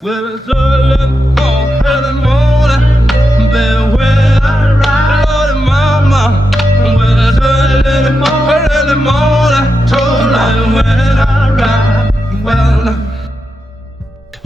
Well, it's early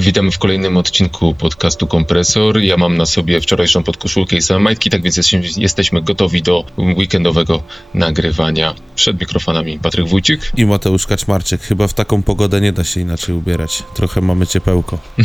Witamy w kolejnym odcinku podcastu Kompresor. Ja mam na sobie wczorajszą podkoszulkę i same majtki, tak więc jesteśmy, gotowi do weekendowego nagrywania. Przed mikrofonami Patryk Wójcik. I Mateusz Kaczmarczyk. Chyba w taką pogodę nie da się inaczej ubierać. Trochę mamy ciepełko.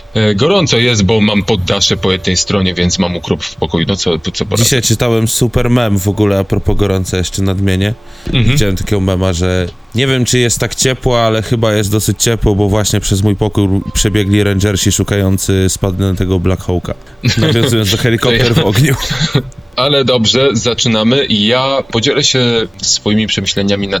E, gorąco jest, bo mam poddasze po jednej stronie, więc mam ukrop w pokoju. No co, co poradzę? Dzisiaj czytałem super mem w ogóle a propos gorąca jeszcze nadmienię. Mhm. Widziałem takiego mema, że nie wiem czy jest tak ciepło, ale chyba jest dosyć ciepło, bo właśnie przez mój pokój przebiegli rangersi szukający spadniętego Black Hawka. Nawiązując do helikopter w ogniu. Ale dobrze, zaczynamy. Ja podzielę się swoimi przemyśleniami na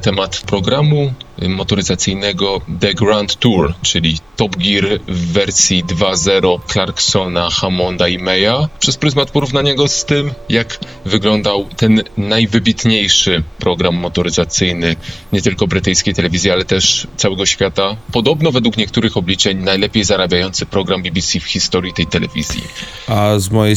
temat programu motoryzacyjnego The Grand Tour, czyli Top Gear w wersji 2.0 Clarksona, Hammonda i Maya, przez pryzmat porównania go z tym, jak wyglądał ten najwybitniejszy program motoryzacyjny nie tylko brytyjskiej telewizji, ale też całego świata. Podobno według niektórych obliczeń najlepiej zarabiający program BBC w historii tej telewizji. A z mojej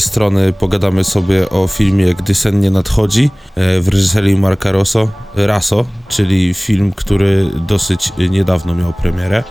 strony pogadamy sobie o filmie Gdy sen nie nadchodzi e, w reżyserii Marka Rosso, Raso, czyli film, który dosyć niedawno miał premierę,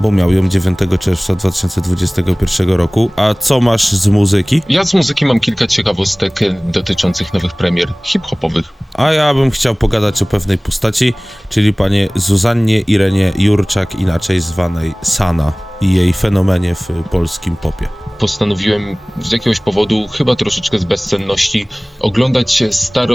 bo miał ją 9 czerwca 2021 roku. A co masz z muzyki? Ja z muzyki mam kilka ciekawostek e, dotyczących nowych premier hip-hopowych. A ja bym chciał pogadać o pewnej postaci, czyli panie Zuzannie Irenie Jurczak, inaczej zwanej Sana i jej fenomenie w polskim popie. Postanowiłem z jakiegoś powodu, chyba troszeczkę z bezcenności, oglądać stare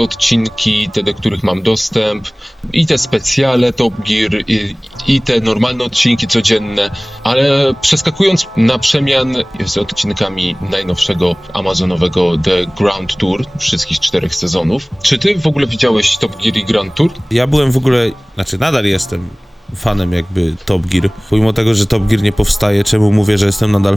odcinki, te do których mam dostęp, i te specjale Top Gear, i, i te normalne odcinki codzienne, ale przeskakując na przemian z odcinkami najnowszego amazonowego The Ground Tour, wszystkich czterech sezonów. Czy ty w ogóle widziałeś Top Gear i Grand Tour? Ja byłem w ogóle, znaczy nadal jestem fanem jakby Top Gear. Pomimo tego, że Top Gear nie powstaje, czemu mówię, że jestem nadal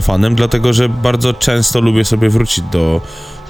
fanem? Dlatego, że bardzo często lubię sobie wrócić do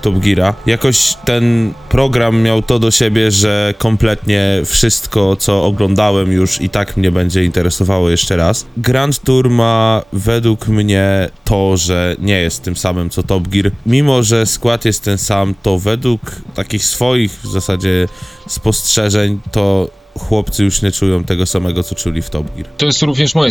Top Geara. Jakoś ten program miał to do siebie, że kompletnie wszystko, co oglądałem już i tak mnie będzie interesowało jeszcze raz. Grand Tour ma według mnie to, że nie jest tym samym co Top Gear. Mimo, że skład jest ten sam, to według takich swoich w zasadzie spostrzeżeń, to chłopcy już nie czują tego samego, co czuli w Top Gear. To jest również moje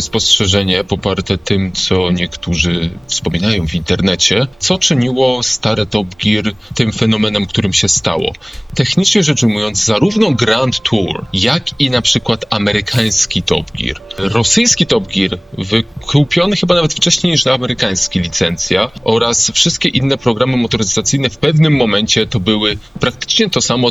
spostrzeżenie, poparte tym, co niektórzy wspominają w internecie, co czyniło stare Top Gear tym fenomenem, którym się stało. Technicznie rzecz ujmując, zarówno Grand Tour, jak i na przykład amerykański Top Gear, rosyjski Top Gear, wykupiony chyba nawet wcześniej niż amerykański licencja, oraz wszystkie inne programy motoryzacyjne w pewnym momencie to były praktycznie to samo,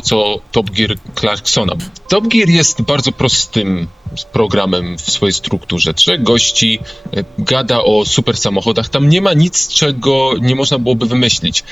co Top Gear Clarksona. Top Gear jest bardzo prostym programem w swojej strukturze. Trzech gości e, gada o super samochodach. Tam nie ma nic, czego nie można byłoby wymyślić.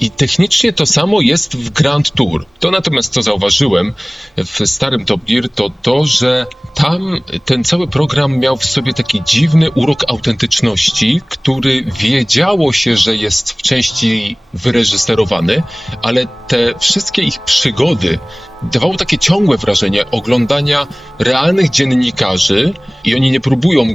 I technicznie to samo jest w Grand Tour. To natomiast, co zauważyłem w starym Top Gear, to to, że tam ten cały program miał w sobie taki dziwny urok autentyczności, który wiedziało się, że jest w części wyreżyserowany, ale te wszystkie ich przygody dawało takie ciągłe wrażenie oglądania realnych dziennikarzy i oni nie próbują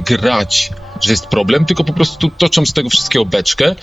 grać, że jest problem, tylko po prostu toczą z tego wszystkiego beczkę.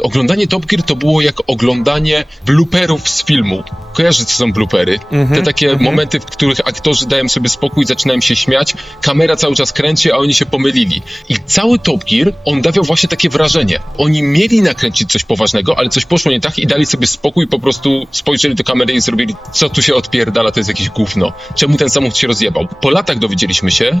Oglądanie Top Gear to było jak oglądanie blooperów z filmu. Kojarzysz, co są bloopery? Te takie momenty, w których aktorzy dają sobie spokój, zaczynają się śmiać, kamera cały czas kręci, a oni się pomylili. I cały Top Gear, on dawał właśnie takie wrażenie. Oni mieli nakręcić coś poważnego, ale coś poszło nie tak i dali sobie spokój, po prostu spojrzeli do kamery i zrobili, co tu się odpierdala, to jest jakieś gówno. Czemu ten samochód się rozjebał? Po latach dowiedzieliśmy się,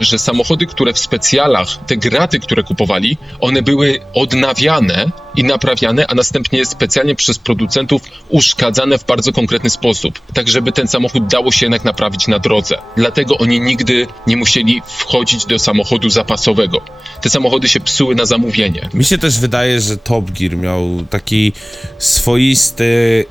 że samochody, które w specjalach, te graty, które kupowali, one były odnawiane i naprawiane, a następnie specjalnie przez producentów uszkadzane w bardzo konkretny sposób, tak żeby ten samochód dało się jednak naprawić na drodze. Dlatego oni nigdy nie musieli wchodzić do samochodu zapasowego. Te samochody się psuły na zamówienie. Mi się też wydaje, że Top Gear miał taki swoisty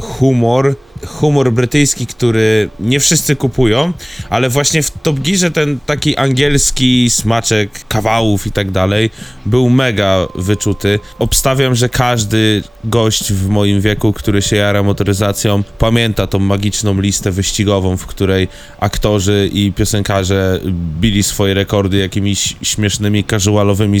humor, humor brytyjski, który nie wszyscy kupują, ale właśnie w Top Gearze ten taki angielski smaczek kawałów i tak dalej był mega wyczuty. Obstawiam, że każdy gość w moim wieku, który się jara motoryzacją, pamięta tą magiczną listę wyścigową, w której aktorzy i piosenkarze bili swoje rekordy jakimiś śmiesznymi, casualowymi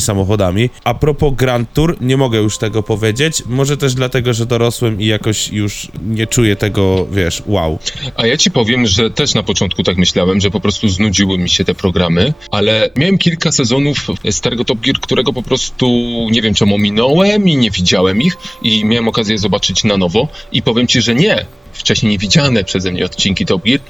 samochodami. A propos Grand Tour, nie mogę już tego powiedzieć, może też dlatego, że dorosłem i jakoś już nie czuję tego, wiesz, wow. A ja ci powiem, że też na początku tak myślałem, że po prostu znudziły mi się te programy, ale miałem kilka sezonów starego Top Gear, którego po prostu nie wiem czemu minąłem i nie widziałem ich i miałem okazję zobaczyć na nowo i powiem ci, że nie. Wcześniej niewidziane przeze mnie odcinki Top Gear.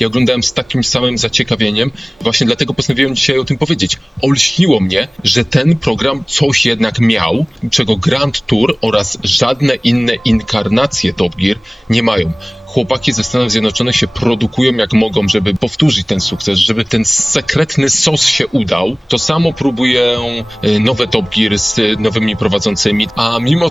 Ja oglądałem z takim samym zaciekawieniem. Właśnie dlatego postanowiłem dzisiaj o tym powiedzieć. Olśniło mnie, że ten program coś jednak miał, czego Grand Tour oraz żadne inne inkarnacje Top Gear nie mają chłopaki ze Stanów Zjednoczonych się produkują jak mogą, żeby powtórzyć ten sukces, żeby ten sekretny sos się udał. To samo próbują e, nowe Top Gear z nowymi prowadzącymi, a mimo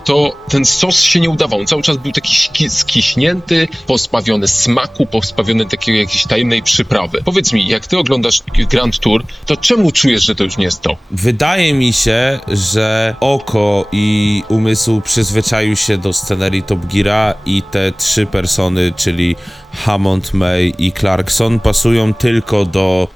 to ten sos się nie udawał. On cały czas był taki ski- skiśnięty, pozbawiony smaku, pozbawiony takiej jakiejś tajemnej przyprawy. Powiedz mi, jak ty oglądasz Grand Tour, to czemu czujesz, że to już nie jest to? Wydaje mi się, że oko i umysł przyzwyczaił się do scenerii Top Geara i te trzy persony, czyli Hammond, May i Clarkson pasują tylko do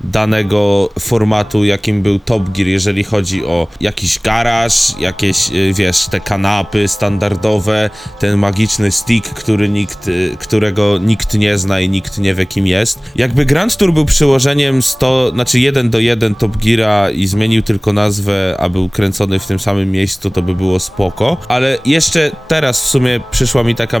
danego formatu, jakim był Top Gear, jeżeli chodzi o jakiś garaż, jakieś, y, wiesz, te kanapy standardowe, ten magiczny stick, który nikt, y, którego nikt nie zna i nikt nie wie kim jest. Jakby Grand Tour był przyłożeniem 100, znaczy 1 do 1 Top Geara i zmienił tylko nazwę, a był kręcony w tym samym miejscu, to by było spoko, ale jeszcze teraz w sumie przyszła mi taka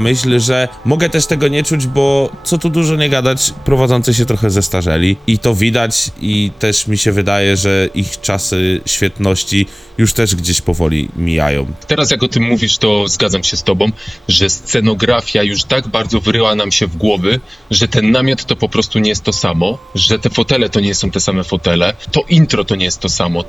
myśl, że mogę też tego nie czuć, bo co tu dużo nie gadać, prowadzący się trochę zestarzeli i to widać i też mi się wydaje, że ich czasy świetności już też gdzieś powoli mijają. Teraz jak o tym mówisz, to zgadzam się z tobą, że scenografia już tak bardzo wyryła nam się w głowy, że ten namiot to po prostu nie jest to samo, że te fotele to nie są te same fotele, to intro to nie jest to samo.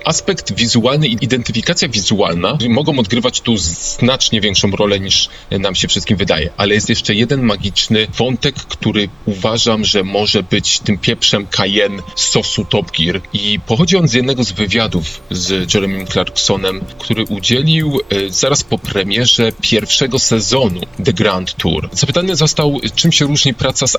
Aspekt wizualny i identyfikacja wizualna mogą odgrywać tu znacznie większą rolę niż nam się wszystkim wydaje, ale jest jeszcze jeden magiczny wątek, który uważam, że może być tym pieprzem Cayenne sosu Top Gear i pochodzi on z jednego z wywiadów z Jeremym Clarksonem, który udzielił e, zaraz po premierze pierwszego sezonu The Grand Tour. Zapytany został, czym się różni praca z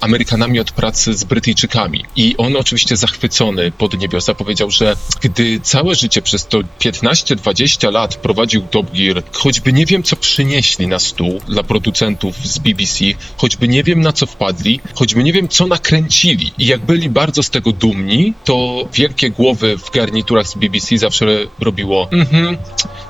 Amerykanami od pracy z Brytyjczykami. I on oczywiście zachwycony pod niebiosa powiedział, że gdy całe życie przez to 15-20 lat prowadził Top Gear, choćby nie wiem co przynieśli na stół dla producentów z BBC, choćby nie wiem na co wpadli, choćby nie wiem co nakręcili i jak byli bardzo z tego dumni, to wielkie głowy w garniturach z BBC zawsze robiło mhm,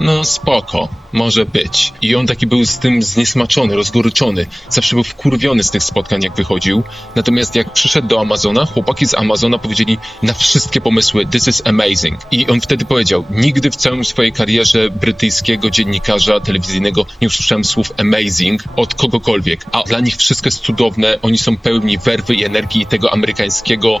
no spoko, może być. I on taki był z tym zniesmaczony, rozgoryczony. Zawsze był wkurwiony z tych spotkań, jak wychodził. Natomiast jak przyszedł do Amazona, chłopaki z Amazona powiedzieli na wszystkie pomysły, this is amazing. I on wtedy powiedział, nigdy w całym swojej karierze brytyjskiego dziennikarza telewizyjnego nie usłyszałem słów amazing od kogokolwiek. A dla nich wszystko jest cudowne, oni są pełni werwy i energii tego amerykańskiego,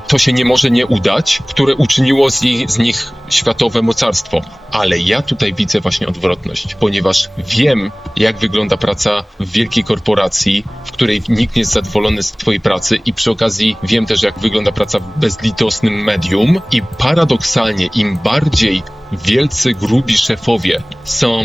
to się nie może nie udać, które uczyniło z nich, z nich światowe mocarstwo. Ale ja tutaj widzę właśnie odwrotność, ponieważ wiem, jak wygląda praca w wielkiej korporacji, w której nikt nie jest zadowolony z Twojej pracy, i przy okazji wiem też, jak wygląda praca w bezlitosnym medium. I paradoksalnie, im bardziej wielcy, grubi szefowie są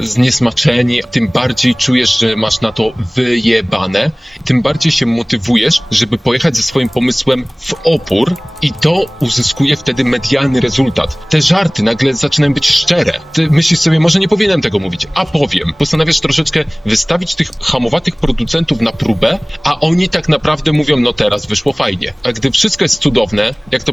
zniesmaczeni, tym bardziej czujesz, że masz na to wyjebane, tym bardziej się motywujesz, żeby pojechać ze swoim pomysłem w opór i to uzyskuje wtedy medialny rezultat. Te żarty nagle zaczynają być szczere. Ty myślisz sobie, może nie powinienem tego mówić, a powiem. Postanawiasz troszeczkę wystawić tych hamowatych producentów na próbę, a oni tak naprawdę mówią, no teraz wyszło fajnie. A gdy wszystko jest cudowne, jak to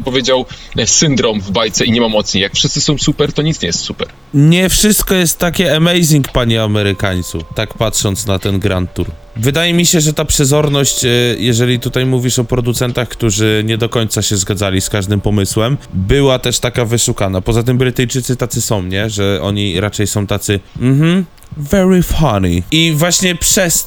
powiedział e, syndrom w bajce i nie ma mocniej, jak wszyscy są super, to nic nie jest super. Nie wszystko jest takie amazing, panie Amerykańcu, tak patrząc na ten Grand Tour. Wydaje mi się, że ta przezorność, e, jeżeli tutaj mówisz o producentach, którzy nie do końca się zgadzali z każdym pomysłem, była też taka wyszukana. Poza tym Brytyjczycy tacy są, nie? Że oni raczej są tacy, mhm, very funny. I właśnie przez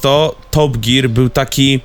to Top Gear był taki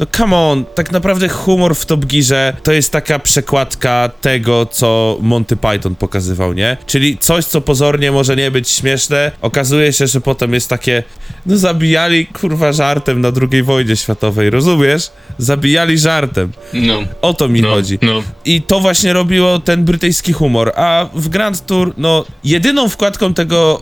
no come on, tak naprawdę humor w Top Gearze to jest taka przekładka tego, co Monty Python pokazywał, nie? Czyli coś, co pozornie może nie być śmieszne, okazuje się, że potem jest takie, no zabijali kurwa żartem na II wojnie światowej, rozumiesz? Zabijali żartem. No, O to mi no, chodzi. no. I to właśnie robiło ten brytyjski humor. A w Grand Tour, no, jedyną wkładką tego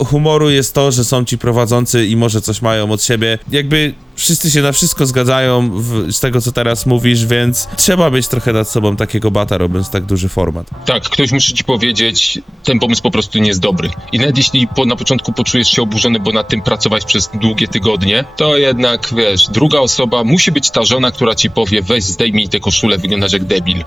humoru jest to, że są ci prowadzący i może coś mają od siebie. Jakby wszyscy się na wszystko zgadzają w, z tego, co teraz mówisz, więc trzeba mieć trochę nad sobą takiego bata, robiąc tak duży format. Tak, ktoś musi ci powiedzieć, ten pomysł po prostu nie jest dobry. I nawet jeśli po, na początku poczujesz się oburzony, bo nad tym pracować przez długie tygodnie, to jednak, wiesz, druga osoba musi być ta żona, która ci powie, weź zdejmij tę koszulę, wyglądasz jak debil.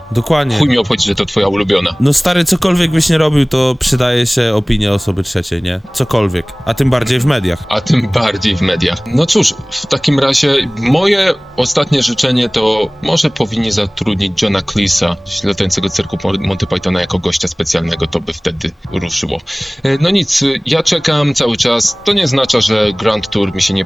Dokładnie. Chuj mi obchodzi, że to twoja ulubiona. No stary, cokolwiek byś nie robił, to przydaje się opinia osoby trzeciej, nie? Cokolwiek. A tym bardziej w mediach. a tym bardziej w mediach. No cóż, w takim razie moje ostatnie życzenie to może powinni zatrudnić Johna Cleesa latającego cyrku Monty Pythona jako gościa specjalnego, to by wtedy ruszyło. E, No nic, ja czekam cały czas. To nie oznacza, że Grand Tour mi się nie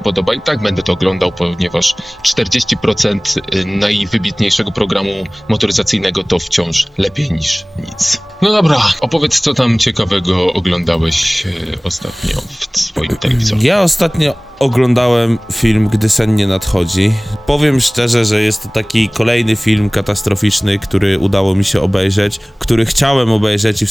podoba i tak będę to oglądał, ponieważ 40% najwybitniejszego programu motoryzacyjnego to wciąż lepiej niż nic. No dobra, opowiedz co tam ciekawego oglądałeś e, ostatnio w swoim telewizorze. Ja ostatnio oglądałem film Gdy sen nie nadchodzi. Powiem szczerze, że jest to taki kolejny film katastroficzny, który udało mi się obejrzeć, który chciałem obejrzeć i w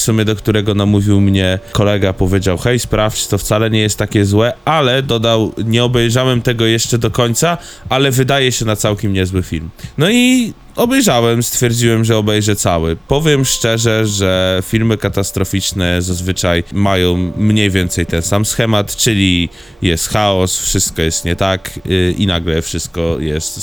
sumie do którego namówił mnie kolega, powiedział hej sprawdź, to wcale nie jest takie złe, ale dodał, nie obejrzałem tego jeszcze do końca, ale wydaje się na całkiem niezły film. No i obejrzałem, stwierdziłem, że obejrzę cały. Powiem szczerze, że filmy katastroficzne zazwyczaj mają mniej więcej ten sam schemat, czyli jest chaos, wszystko jest nie tak yy, i nagle wszystko jest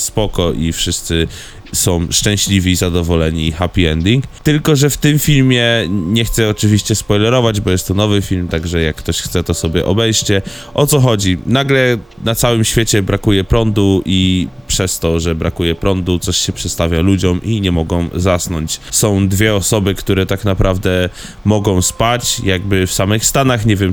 spoko i wszyscy są szczęśliwi, zadowoleni i happy ending. Tylko, że w tym filmie nie chcę oczywiście spoilerować, bo jest to nowy film, także jak ktoś chce, to sobie obejrzcie. O co chodzi? Nagle na całym świecie brakuje prądu i przez to, że brakuje prądu, coś się przestawia ludziom i nie mogą zasnąć. Są dwie osoby, które tak naprawdę mogą spać, jakby w samych Stanach, nie wiem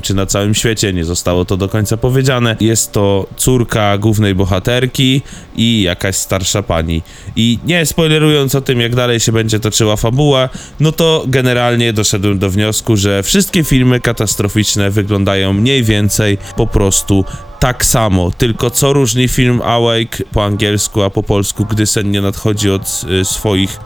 czy na całym świecie, nie zostało to do końca powiedziane. Jest to córka głównej bohaterki i jakaś starsza pani. I nie spoilerując o tym, jak dalej się będzie toczyła fabuła, no to generalnie doszedłem do wniosku, że wszystkie filmy katastroficzne wyglądają mniej więcej po prostu tak samo, tylko co różni film Awake po angielsku, a po polsku, gdy sen nie nadchodzi od y, swoich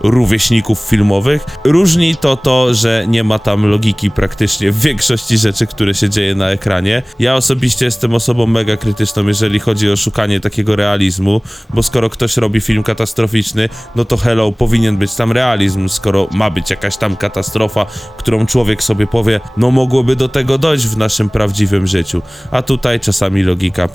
rówieśników filmowych. Różni to to, że nie ma tam logiki praktycznie w większości rzeczy, które się dzieje na ekranie. Ja osobiście jestem osobą mega krytyczną, jeżeli chodzi o szukanie takiego realizmu, bo skoro ktoś robi film katastroficzny, no to hello, powinien być tam realizm, skoro ma być jakaś tam katastrofa, którą człowiek sobie powie, no mogłoby do tego dojść w naszym prawdziwym życiu. A tutaj czasami logika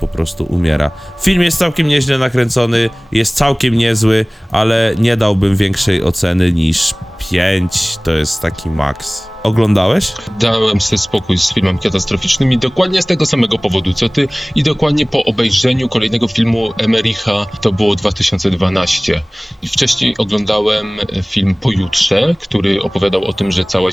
po prostu umiera. Film jest całkiem nieźle nakręcony, jest całkiem niezły, ale nie dałbym większej oceny niż 5, to jest taki maks. Oglądałeś? Dałem sobie spokój z filmem katastroficznym i dokładnie z tego samego powodu co ty i dokładnie po obejrzeniu kolejnego filmu Emericha to było 2012. I wcześniej oglądałem film Pojutrze, który opowiadał o tym, że cała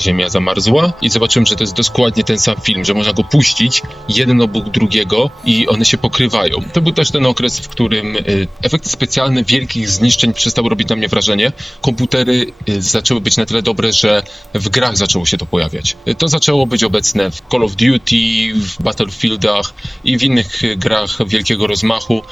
Ziemia zamarzła i zobaczyłem, że to jest dokładnie ten sam film, że można go puścić jeden obok drugiego i one się pokrywają. To był też ten okres, w którym y, efekty specjalne wielkich zniszczeń przestały robić na mnie wrażenie. Komputery y, zaczęły być na tyle dobre, że w grach zaczęło się to pojawiać. To zaczęło być obecne w Call of Duty, w Battlefieldach i w innych grach wielkiego rozmachu.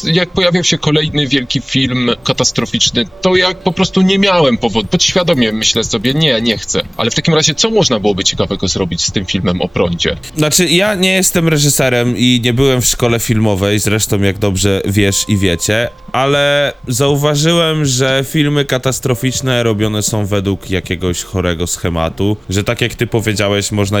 Jak pojawiał się kolejny wielki film katastroficzny, to ja po prostu nie miałem powodu. Podświadomie myślę sobie, nie, nie chcę. Ale w takim razie, co można byłoby ciekawego zrobić z tym filmem o prądzie? Znaczy, ja nie jestem reżyserem i nie byłem w szkole filmowej, zresztą jak dobrze wiesz i wiecie, ale zauważyłem, że filmy katastroficzne robione są według jakiegoś chorego schematu, że tak jak ty powiedziałeś, można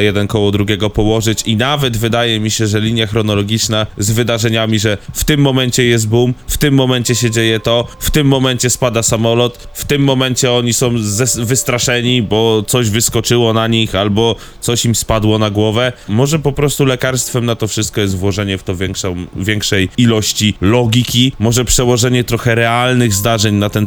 jeden koło drugiego położyć i nawet wydaje mi się, że linia chronologiczna z wydarzeniami, że w tym momencie jest boom, w tym momencie się dzieje to, w tym momencie spada samolot, w tym momencie oni są wystraszeni, bo coś wyskoczyło na nich albo coś im spadło na głowę. Może po prostu lekarstwem na to wszystko jest włożenie w to większą, większej ilości logiki, może przełożenie trochę realnych zdarzeń na ten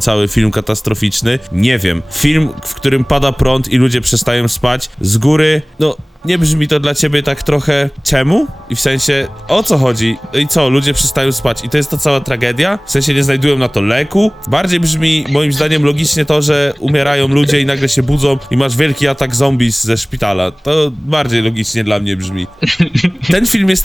cały film katastroficzny. Nie wiem. Film, w którym pada prąd i ludzie przestają spać, z góry, no nie brzmi to dla ciebie tak trochę czemu? I w sensie, o co chodzi? I co, ludzie przestają spać i to jest ta cała tragedia? W sensie nie znajdują na to leku? Bardziej brzmi moim zdaniem logicznie to, że umierają ludzie i nagle się budzą i masz wielki atak zombies ze szpitala. To bardziej logicznie dla mnie brzmi. Ten film jest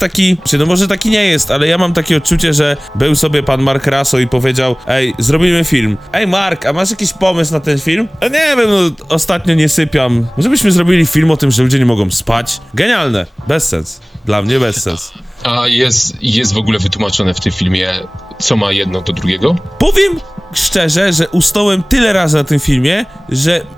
taki, czy no może taki nie jest, ale ja mam takie odczucie, że był sobie pan Mark Raso i powiedział, ej, zrobimy film. Ej Mark, a masz jakiś pomysł na ten film? A nie wiem, no ostatnio nie sypiam. Może byśmy zrobili film o tym, że ludzie nie mogą spać? Genialne, bez sens. Dla mnie bez sens. A jest, jest w ogóle wytłumaczone w tym filmie, co ma jedno do drugiego? Powiem szczerze, że usnąłem tyle razy na tym filmie, że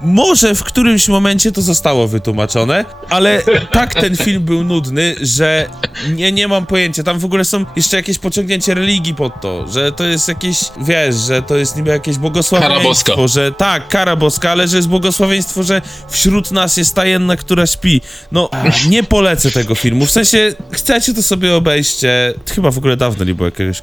może w którymś momencie to zostało wytłumaczone, ale tak ten film był nudny, że nie, nie mam pojęcia. Tam w ogóle są jeszcze jakieś pociągnięcie religii pod to, że to jest jakieś, wiesz, że to jest niby jakieś błogosławieństwo, że tak, kara boska, ale że jest błogosławieństwo, że wśród nas jest ta jedna, która śpi. No, nie polecę tego filmu. W sensie, chcecie to sobie obejście. Chyba w ogóle dawno nie było jakiegoś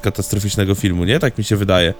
katastroficznego filmu, nie? Tak mi się wydaje.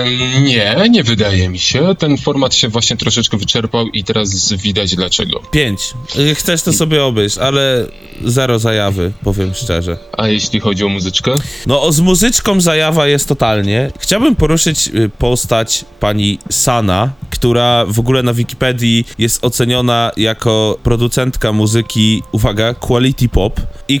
Nie, nie wydaje mi się. Ten format się właśnie troszeczkę wyczerpał i teraz widać dlaczego. Pięć. Y, Chcesz to sobie obejść, ale zero zajawy, powiem szczerze. A jeśli chodzi o muzyczkę? No, o, z muzyczką zajawa jest totalnie. Chciałbym poruszyć y, postać pani Sana, która w ogóle na Wikipedii jest oceniona jako producentka muzyki, uwaga, quality pop. I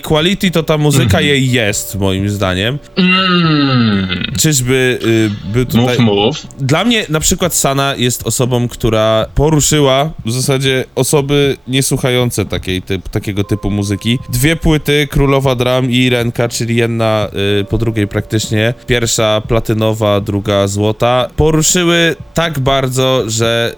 quality to ta muzyka jej jest, moim zdaniem. Mm, Czyżby y, był tutaj... mów, mów. Dla mnie na przykład Sana jest osobą, która poruszyła w zasadzie osoby niesłuchające takiej typ, takiego typu muzyki. Dwie płyty, Królowa Dram i Irenka, czyli jedna y, po drugiej praktycznie. Pierwsza platynowa, druga złota. Poruszyły tak bardzo, że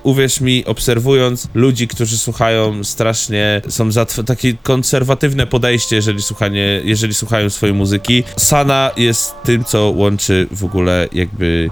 uwierz mi, obserwując ludzi, którzy słuchają strasznie, są za takie konserwatywne podejście, jeżeli, słuchanie, jeżeli słuchają swojej muzyki. Sana jest tym, co łączy w ogóle jakby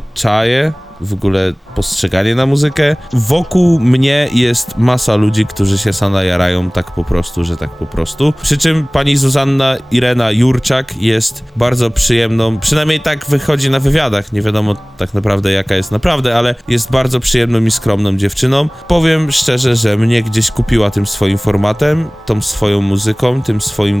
obyczaje, w ogóle postrzeganie na muzykę. Wokół mnie jest masa ludzi, którzy się Sana jarają tak po prostu, że tak po prostu. Przy czym pani Zuzanna Irena Jurczak jest bardzo przyjemną, przynajmniej tak wychodzi na wywiadach, nie wiadomo tak naprawdę jaka jest naprawdę, ale jest bardzo przyjemną i skromną dziewczyną. Powiem szczerze, że mnie gdzieś kupiła tym swoim formatem, tą swoją muzyką, tym swoim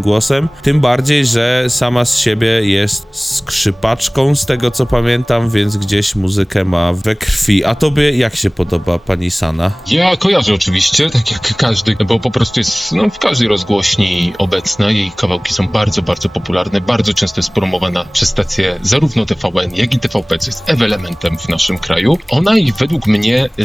głosem, tym bardziej, że sama z siebie jest skrzypaczką, z tego co pamiętam, więc gdzieś muzykę ma we krwi. A tobie jak się podoba pani Sana? Ja kojarzę oczywiście, tak jak każdy, bo po prostu jest no, w każdej rozgłośni obecna. Jej kawałki są bardzo, bardzo popularne. Bardzo często jest promowana przez stacje zarówno TVN, jak i TVP, co jest elementem w naszym kraju. Ona i według mnie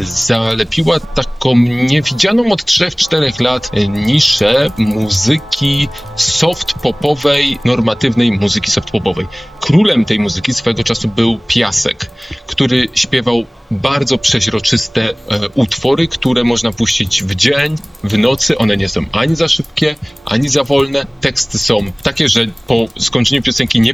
zalepiła taką niewidzianą od 3-4 lat niszę muzyki soft-popowej, normatywnej muzyki soft-popowej. Królem tej muzyki swego czasu był Piasek, który śpiewał bardzo przeźroczyste e, utwory, które można puścić w dzień, w nocy. One nie są ani za szybkie, ani za wolne. Teksty są takie, że po skończeniu piosenki nie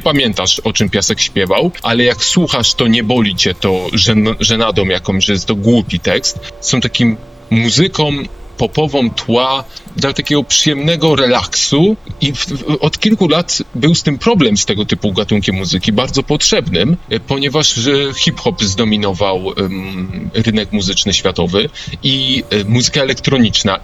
pamiętasz, o czym Piasek śpiewał, ale jak słuchasz, to nie boli cię to żen żenadą jakąś, że jest to głupi tekst. Są takim muzyką popową tła dla takiego przyjemnego relaksu i w, od kilku lat był z tym problem z tego typu gatunkiem muzyki, bardzo potrzebnym, e, ponieważ że hip-hop zdominował em, rynek muzyczny światowy i e, muzyka elektroniczna,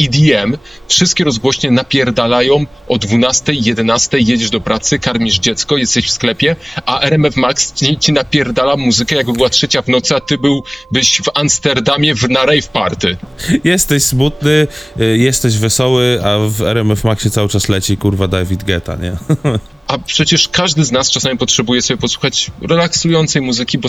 EDM, wszystkie rozgłośnie napierdalają o 12, 11 jedziesz do pracy, karmisz dziecko, jesteś w sklepie, a RMF Max ci, ci napierdala muzykę jakby była trzecia w nocy, a ty byłbyś w Amsterdamie w, na rave party. Jesteś smutny, y, jesteś wesoły, a w RMF Maxie cały czas leci kurwa David Guetta, nie? A przecież każdy z nas czasami potrzebuje sobie posłuchać relaksującej muzyki, bo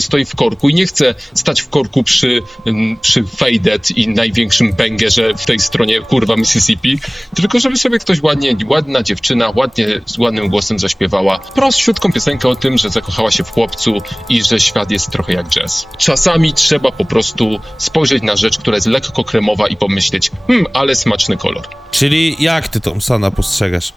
stoi w korku i nie chce stać w korku przy, ym, przy Faded i największym bęgerze w tej stronie kurwa Mississippi, tylko żeby sobie ktoś ładnie, ładna dziewczyna, ładnie, z ładnym głosem zaśpiewała prościutką piosenkę o tym, że zakochała się w chłopcu i że świat jest trochę jak jazz. Czasami trzeba po prostu spojrzeć na rzecz, która jest lekko kremowa i pomyśleć, hmm, ale smaczny kolor. Czyli jak ty Sana postrzegasz?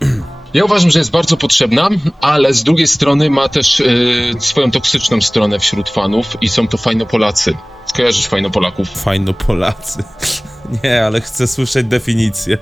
Ja uważam, że jest bardzo potrzebna, ale z drugiej strony ma też y, swoją toksyczną stronę wśród fanów i są to fajnopolacy. Kojarzysz fajnopolaków? Fajno Polacy. Nie, ale chcę słyszeć definicję.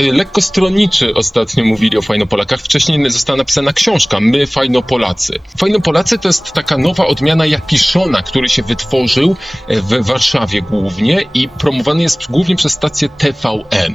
Y, lekko stronniczy ostatnio mówili o Fajnopolakach. Wcześniej została napisana książka My Fajnopolacy. Fajnopolacy to jest taka nowa odmiana Japiszona, który się wytworzył e, w Warszawie głównie i promowany jest głównie przez stację TVN.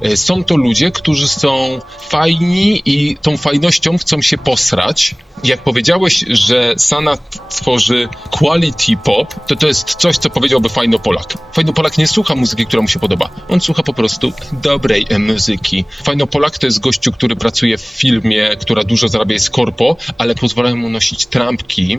E, Są to ludzie, którzy są fajni i tą fajnością chcą się posrać. Jak powiedziałeś, że Sana tworzy quality pop, to to jest coś, co powiedziałby Fajnopolak. Fajnopolak nie słucha muzyki, która mu się podoba. On słucha po prostu dobrej e, muzyki. Fajnopolak to jest gościu, który pracuje w firmie, która dużo zarabia, jest korpo, ale pozwalają mu nosić trampki.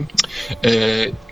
E,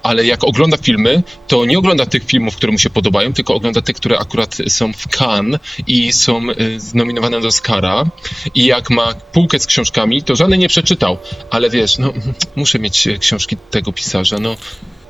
ale jak ogląda filmy, to nie ogląda tych filmów, które mu się podobają, tylko ogląda te, które akurat są w Cannes i są e, nominowane do Oscara. I jak ma półkę z książkami, to żadnej nie przeczytał. Ale wiesz, no muszę mieć e, książki tego pisarza, no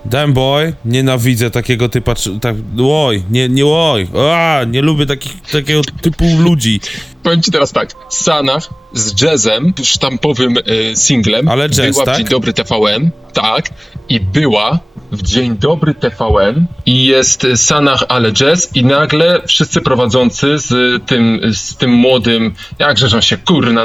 Damn boy, nienawidzę takiego typa, tak, oj, nie, nie oj, a, nie lubię takich, takiego typu ludzi. Powiem ci teraz tak, Sanach z jazzem, sztampowym e, singlem, Ale jazz, była w tak? Dzień Dobry TVN, tak, i była w Dzień Dobry TVN i jest Sanach, ale jazz i nagle wszyscy prowadzący z tym, z tym młodym, jakże on się kurna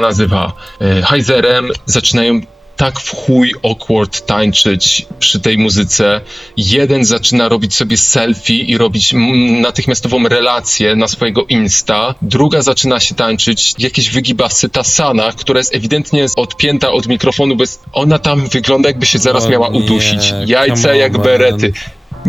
nazywa, e, Heizerem, zaczynają tak w chuj awkward tańczyć przy tej muzyce. Jeden zaczyna robić sobie selfie i robić natychmiastową relację na swojego Insta. Druga zaczyna się tańczyć jakieś wygibasy Tasana, która jest ewidentnie odpięta od mikrofonu, bez... ona tam wygląda jakby się zaraz O miała nie, udusić. Jajca on, jak man.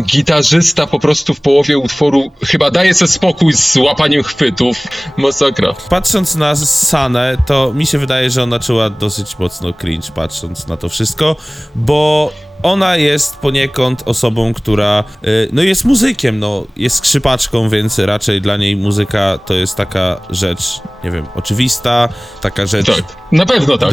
Gitarzysta po prostu w połowie utworu chyba daje sobie spokój z łapaniem chwytów. Masakra. Patrząc na Sanę, to mi się wydaje, że ona czuła dosyć mocno cringe, patrząc na to wszystko, bo ona jest poniekąd osobą, która, y, no jest muzykiem, no jest skrzypaczką, więc raczej dla niej muzyka to jest taka rzecz, nie wiem, oczywista, taka rzecz Tak, na pewno tak,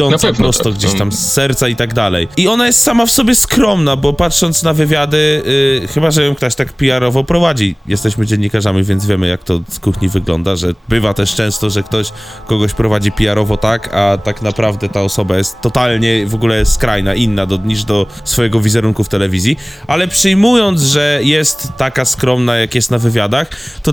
na pewno prosto tak. gdzieś tam z serca i tak dalej. I ona jest sama w sobie skromna, bo patrząc na wywiady, y, chyba, że ją ktoś tak PR-owo prowadzi. Jesteśmy dziennikarzami, więc wiemy, jak to z kuchni wygląda, że bywa też często, że ktoś kogoś prowadzi PR-owo tak, a tak naprawdę ta osoba jest totalnie w ogóle skrajna, inna do, niż do swojego wizerunku w telewizji. Ale przyjmując, że jest taka skromna, jak jest na wywiadach, to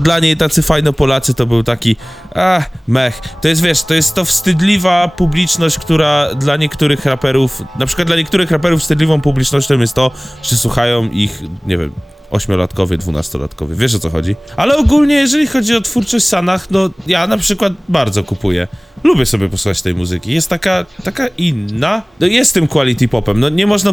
dla niej tacy fajno Polacy to był taki, a mech. To jest, wiesz, to jest to wstydliwa publiczność, która dla niektórych raperów, na przykład dla niektórych raperów wstydliwą publicznością jest to, że słuchają ich, nie wiem, ośmiolatkowie, dwunastolatkowie, wiesz o co chodzi? Ale ogólnie, jeżeli chodzi o twórczość Sanach, no ja na przykład bardzo kupuję. Lubię sobie posłuchać tej muzyki. Jest taka, taka inna. No jest tym quality popem. No nie można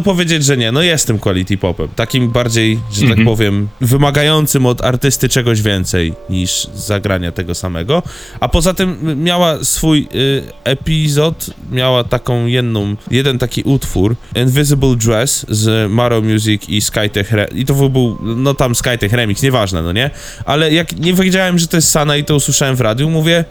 powiedzieć, że nie. No jest tym quality popem. Takim bardziej, że tak powiem, wymagającym od artysty czegoś więcej niż zagrania tego samego. A poza tym miała swój y, epizod, miała taką jedną, jeden taki utwór, Invisible Dress z Maro Music i Skytech Re- i to był, no tam Skytech Remix, nieważne, no nie? Ale jak nie wiedziałem, że to jest Sana i to usłyszałem w radiu, mówię,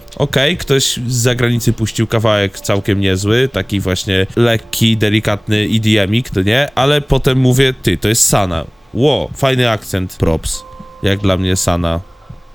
okej, ktoś z zagranicy puścił kawałek całkiem niezły, taki właśnie lekki, delikatny EDM-ik, to nie? Ale potem mówię, ty, to jest Sana. Ło, fajny akcent, props. Jak dla mnie Sana,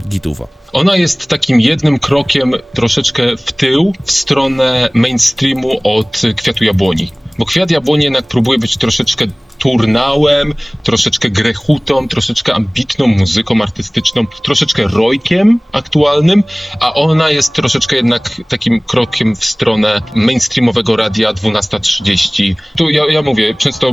gituwa. Ona jest takim jednym krokiem troszeczkę w tył, w stronę mainstreamu od Kwiatu Jabłoni. Bo Kwiat Jabłoni jednak próbuje być troszeczkę turnałem, troszeczkę grechutą, troszeczkę ambitną muzyką artystyczną, troszeczkę rojkiem aktualnym, a ona jest troszeczkę jednak takim krokiem w stronę mainstreamowego radia 12.30. Tu ja, ja mówię, często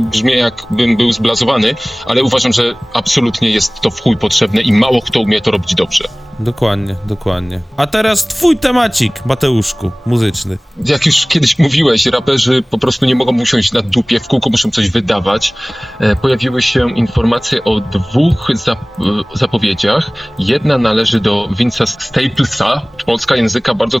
brzmi jakbym był zblazowany, ale uważam, że absolutnie jest to w chuj potrzebne i mało kto umie to robić dobrze. Dokładnie, dokładnie. A teraz twój temacik, Mateuszku, muzyczny. jak już kiedyś mówiłeś, raperzy po prostu nie mogą usiąść na dupie, w kółko muszą coś wydawać. E, pojawiły się informacje o dwóch zap e, zapowiedziach. Jedna należy do Vince'a Staplesa, polska języka bardzo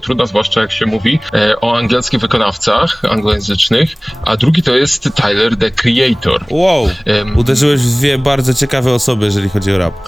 trudna, zwłaszcza jak się mówi e, o angielskich wykonawcach anglojęzycznych, a drugi to jest Tyler, the Creator. Wow, Em, uderzyłeś w dwie bardzo ciekawe osoby, jeżeli chodzi o rap.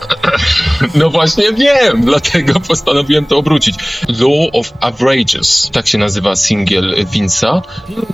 No właśnie wiem, dlatego postanowiłem to obrócić. Law of Averages, tak się nazywa singiel Vince'a.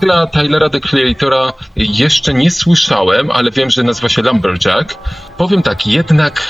Dla Tylera, The Creatora jeszcze nie słyszałem, ale wiem, że nazywa się Lumberjack. Powiem tak, jednak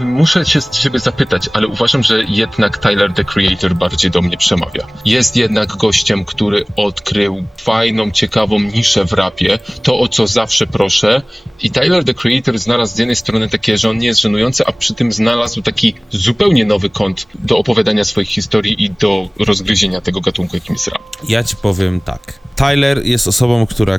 muszę się z ciebie zapytać, ale uważam, że jednak Tyler the Creator bardziej do mnie przemawia. Jest jednak gościem, który odkrył fajną, ciekawą niszę w rapie, to o co zawsze proszę. I Tyler the Creator znalazł z jednej strony takie, że on nie jest żenujący, a przy tym znalazł taki zupełnie nowy kąt do opowiadania swoich historii i do rozgryzienia tego gatunku, jakim jest rap. Ja ci powiem tak. Tyler jest osobą, która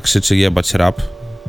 krzyczy jebać rap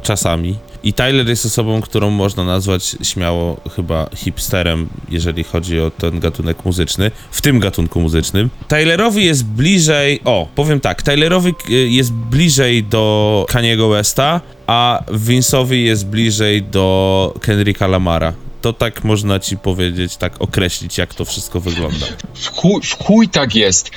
czasami. I Tyler jest osobą, którą można nazwać śmiało chyba hipsterem, jeżeli chodzi o ten gatunek muzyczny, w tym gatunku muzycznym. Tylerowi jest bliżej, o, powiem tak, Tylerowi y, jest bliżej do Kaniego Westa, a Vince'owi jest bliżej do Kendricka Lamara. To tak można ci powiedzieć, tak określić, jak to wszystko wygląda. W chuj, w chuj tak jest.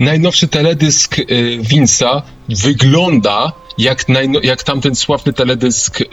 Najnowszy teledysk y, Vince'a wygląda jak, najno, jak tamten sławny teledysk y,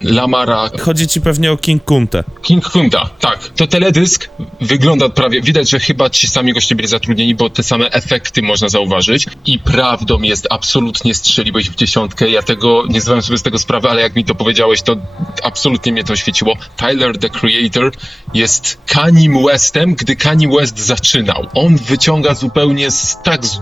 Lamara Chodzi ci pewnie o King Kunte. King Kunda, tak. To teledysk wygląda prawie, widać, że chyba ci sami goście byli zatrudnieni, bo te same efekty można zauważyć. I prawdą jest, absolutnie strzeliłeś w dziesiątkę. Ja tego, nie zdawałem sobie z tego sprawy, ale jak mi to powiedziałeś, to absolutnie mnie to oświeciło. Tyler, the Creator, jest Kanye Westem, gdy Kanye West zaczynał. On wyciąga zupełnie z, tak z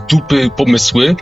dupy pomysły,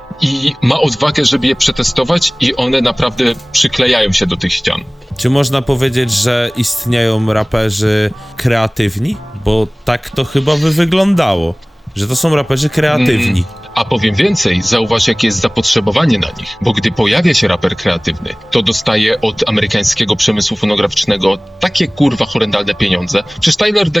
i ma odwagę, żeby je przetestować i one naprawdę przyklejają się do tych ścian. Czy można powiedzieć, że istnieją raperzy kreatywni? Bo tak to chyba by wyglądało. Że to są raperzy kreatywni. A powiem więcej, zauważ jakie jest zapotrzebowanie na nich, bo gdy pojawia się raper kreatywny, to dostaje od amerykańskiego przemysłu fonograficznego takie kurwa horrendalne pieniądze. Przecież Tyler the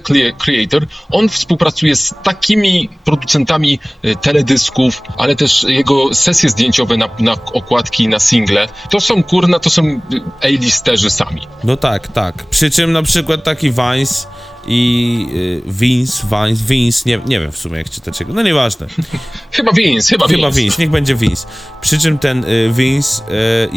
Crea- Creator, on współpracuje z takimi producentami y, teledysków, ale też jego sesje zdjęciowe na, na okładki, na single, to są kurna, to są y, A-listerzy sami. No tak, tak. Przy czym na przykład taki Vines i y, Vince, Vines, Vince, nie, nie wiem w sumie jak czytać jego, no nieważne. Chyba Vince, chyba, Chyba Vince. Vince, niech będzie Vince. Przy czym ten y, Vince y,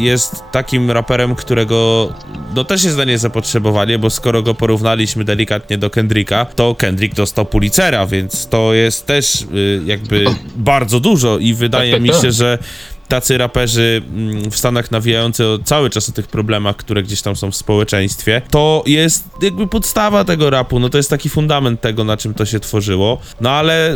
jest takim raperem, którego no też jest na nie zapotrzebowanie, bo skoro go porównaliśmy delikatnie do Kendricka, to Kendrick dostał Pulitzera, więc to jest też y, jakby bardzo dużo i wydaje Tak, tak, mi się, tak. że tacy raperzy mm, w Stanach nawijający cały czas o tych problemach, które gdzieś tam są w społeczeństwie, to jest jakby podstawa tego rapu, no to jest taki fundament tego, na czym to się tworzyło, no ale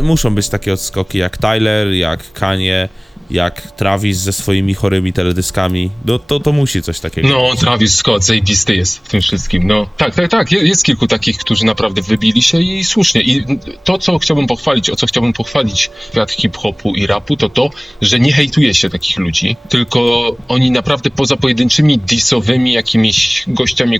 muszą być takie odskoki jak Tyler, jak Kanye, jak Travis ze swoimi chorymi teledyskami, no to, to musi coś takiego. No, Travis Scott zajebisty jest w tym wszystkim, no. Tak, tak, tak, je- jest kilku takich, którzy naprawdę wybili się i słusznie. I to, co chciałbym pochwalić, o co chciałbym pochwalić świat hip-hopu i rapu, to to, że nie hejtuje się takich ludzi, tylko oni naprawdę poza pojedynczymi disowymi jakimiś gościami,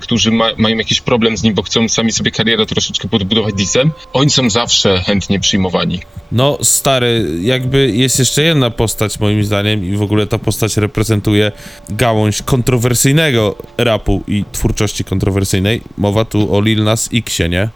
którzy ma, mają jakiś problem z nim, bo chcą sami sobie karierę troszeczkę podbudować disem, oni są zawsze chętnie przyjmowani. No, stary, jakby jest jeszcze jedna postać, moim zdaniem, i w ogóle ta postać reprezentuje gałąź kontrowersyjnego rapu i twórczości kontrowersyjnej. Mowa tu o Lil Nas Xie, nie? E,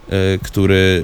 który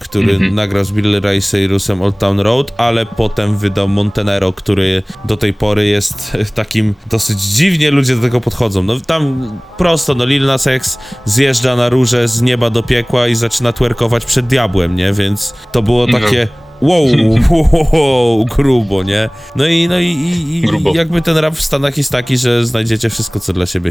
który nagrał z Billy Ray Cyrusem Old Town Road, ale potem wydał Montenero, który do tej pory jest takim dosyć dziwnie ludzie do tego podchodzą. No tam prosto, no Lil Nas X zjeżdża na róże z nieba do piekła i zaczyna twerkować przed diabłem, nie? Więc to było No. takie Wow, wow, wow, grubo, nie? No i, no i, i, i jakby ten rap w Stanach jest taki, że znajdziecie wszystko, co dla siebie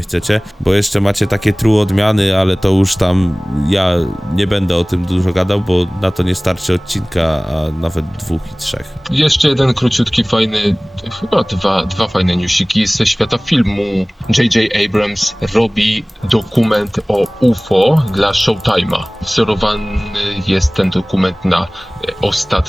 chcecie, bo jeszcze macie takie true odmiany, ale to już tam ja nie będę o tym dużo gadał, bo na to nie starczy odcinka, a nawet dwóch i trzech. Jeszcze jeden króciutki, fajny, chyba dwa, dwa fajne newsiki ze świata filmu. J.J. Abrams robi dokument o UFO dla Showtime'a. Wzorowany jest ten dokument na e,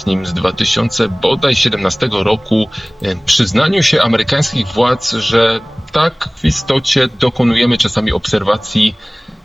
ostatnim z 2017 roku e, przyznaniu się amerykańskich władz, że tak w istocie dokonujemy czasami obserwacji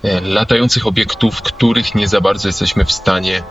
e, latających obiektów, których nie za bardzo jesteśmy w stanie e,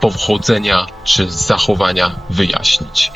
pochodzenia czy zachowania wyjaśnić.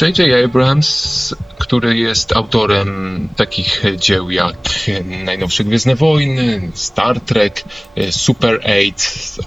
J.J. Abrams, który jest autorem takich dzieł jak najnowsze Gwiezdne Wojny, Star Trek, Super 8,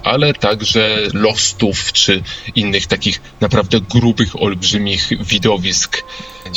ale także Lostów czy innych takich naprawdę grubych, olbrzymich widowisk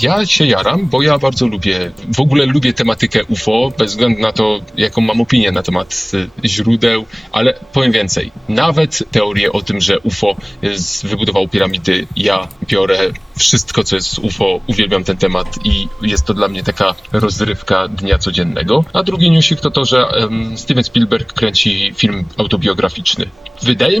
Ja się jaram, bo ja bardzo lubię, w ogóle lubię tematykę UFO, bez względu na to, jaką mam opinię na temat y, źródeł, ale powiem więcej. Nawet teorię o tym, że UFO z, wybudował piramidy, ja biorę wszystko, co jest z UFO, uwielbiam ten temat i jest to dla mnie taka rozrywka dnia codziennego. A drugi newsik to to, że em, Steven Spielberg kręci film autobiograficzny. Wydaje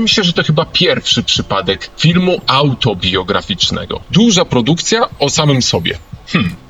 mi się, że to chyba pierwszy przypadek filmu autobiograficznego. Duża produkcja o samym sobie.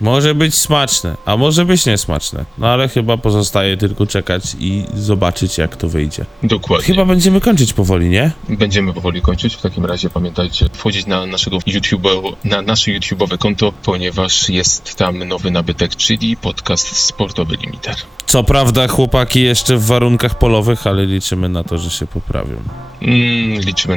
Może być smaczne, a może być niesmaczne. No ale chyba pozostaje tylko czekać i zobaczyć, jak to wyjdzie. Dokładnie. Chyba będziemy kończyć powoli, nie? Będziemy powoli kończyć. W takim razie pamiętajcie, wchodzić na naszego YouTube, na nasze YouTube'owe konto, ponieważ jest tam nowy nabytek, czyli podcast Sportowy Limiter. Co prawda, chłopaki jeszcze w warunkach polowych, ale liczymy na to, że się poprawią. Mm, liczymy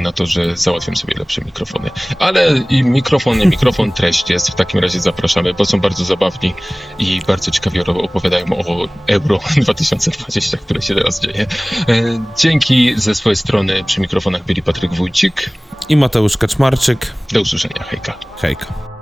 na to, że załatwią sobie lepsze mikrofony. Ale i mikrofon, nie mikrofon, treść jest. W takim razie zapraszamy, bo są bardzo zabawni i bardzo ciekawie ro- opowiadają o Euro 2020, które się teraz dzieje. E, Dzięki ze swojej strony przy mikrofonach byli Patryk Wójcik. I Mateusz Kaczmarczyk. Do usłyszenia, hejka. Hejka.